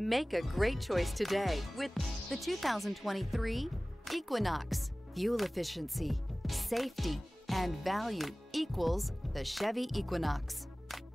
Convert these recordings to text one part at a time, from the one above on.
Make a great choice today with the 2023 Equinox. Fuel efficiency, safety, and value equals the Chevy Equinox.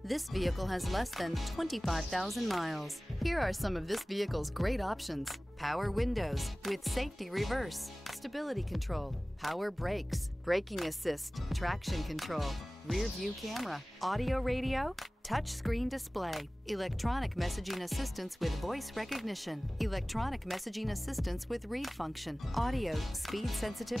This vehicle has less than 25,000 miles. Here are some of this vehicle's great options. Power windows with safety reverse, stability control, power brakes, braking assist, traction control, rear view camera, audio radio, touchscreen display, electronic messaging assistance with voice recognition, electronic messaging assistance with read function, audio, speed sensitive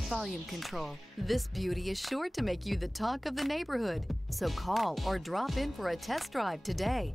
volume control. This beauty is sure to make you the talk of the neighborhood. So call or drop in for a test drive today.